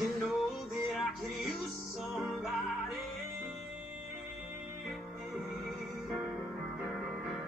You know that I could use somebody.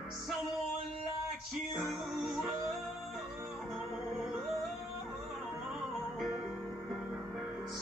Someone like you. Oh, oh, oh,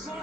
oh.